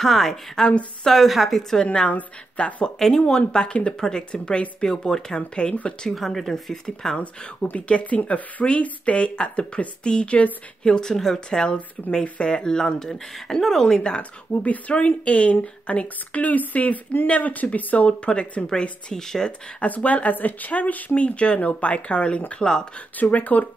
Hi, I'm so happy to announce that for anyone backing the Project Embrace Billboard campaign for £250 we'll be getting a free stay at the prestigious Hilton Hotels Mayfair London. And not only that, we'll be throwing in an exclusive, never to be sold Project Embrace t-shirt, as well as a Cherish Me journal by Caroline Clark to record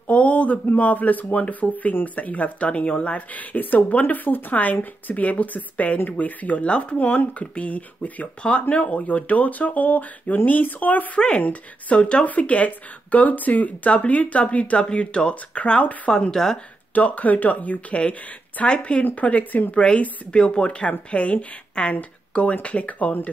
all the marvelous, wonderful things that you have done in your life. It's a wonderful time to be able to spend with your loved one, could be with your partner or your daughter or your niece or a friend. So don't forget, go to www.crowdfunder.co.uk, type in Project Embrace Billboard campaign and go and click on the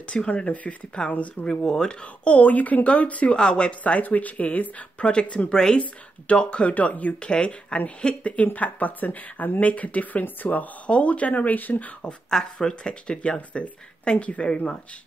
250 pounds reward or you can go to our website which is projectembrace.co.uk and hit the impact button and make a difference to a whole generation of afro textured youngsters. Thank you very much